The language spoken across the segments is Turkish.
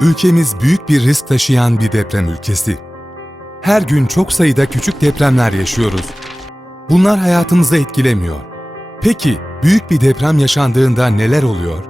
Ülkemiz büyük bir risk taşıyan bir deprem ülkesi. Her gün çok sayıda küçük depremler yaşıyoruz. Bunlar hayatımızı etkilemiyor. Peki büyük bir deprem yaşandığında neler oluyor?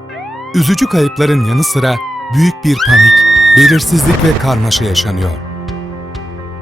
Üzücü kayıpların yanı sıra büyük bir panik, belirsizlik ve karmaşa yaşanıyor.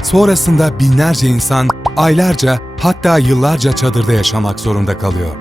Sonrasında binlerce insan aylarca hatta yıllarca çadırda yaşamak zorunda kalıyor.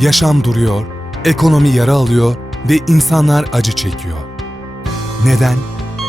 Yaşam duruyor, ekonomi yara alıyor ve insanlar acı çekiyor. Neden?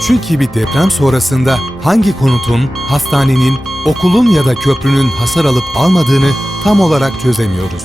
Çünkü bir deprem sonrasında hangi konutun, hastanenin, okulun ya da köprünün hasar alıp almadığını tam olarak çözemiyoruz.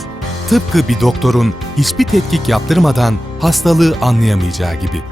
Tıpkı bir doktorun hiçbir tetkik yaptırmadan hastalığı anlayamayacağı gibi.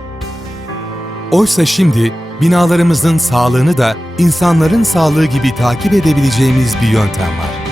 Oysa şimdi binalarımızın sağlığını da insanların sağlığı gibi takip edebileceğimiz bir yöntem var.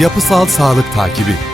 Yapısal sağlık takibi.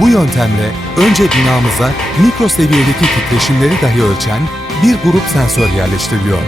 Bu yöntemle önce binamıza mikro seviyedeki titreşimleri dahi ölçen bir grup sensör yerleştiriliyor.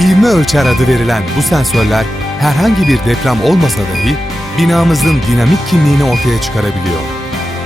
İvme ölçer adı verilen bu sensörler herhangi bir deprem olmasa dahi binamızın dinamik kimliğini ortaya çıkarabiliyor.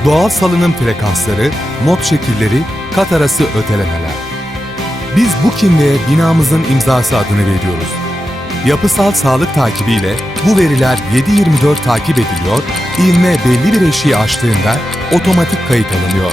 Doğal salınım frekansları, mod şekilleri, kat arası ötelemeler. Biz bu kimliğe binamızın imzası adını veriyoruz. Yapısal sağlık takibiyle bu veriler 7-24 takip ediliyor, ivme belli bir eşiği aştığında otomatik kayıt alınıyor.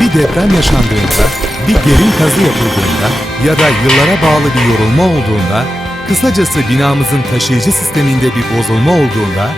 Bir deprem yaşandığında, bir derin kazı yapıldığında ya da yıllara bağlı bir yorulma olduğunda, kısacası binamızın taşıyıcı sisteminde bir bozulma olduğunda,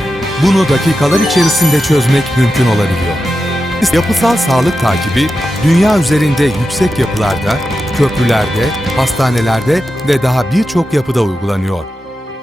bunu dakikalar içerisinde çözmek mümkün olabiliyor. Yapısal sağlık takibi, dünya üzerinde yüksek yapılarda, köprülerde, hastanelerde ve daha birçok yapıda uygulanıyor.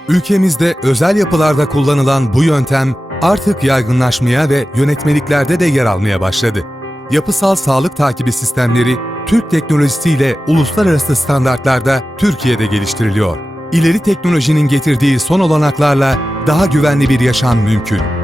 Ülkemizde özel yapılarda kullanılan bu yöntem artık yaygınlaşmaya ve yönetmeliklerde de yer almaya başladı. Yapısal sağlık takibi sistemleri Türk teknolojisiyle uluslararası standartlarda Türkiye'de geliştiriliyor. İleri teknolojinin getirdiği son olanaklarla daha güvenli bir yaşam mümkün.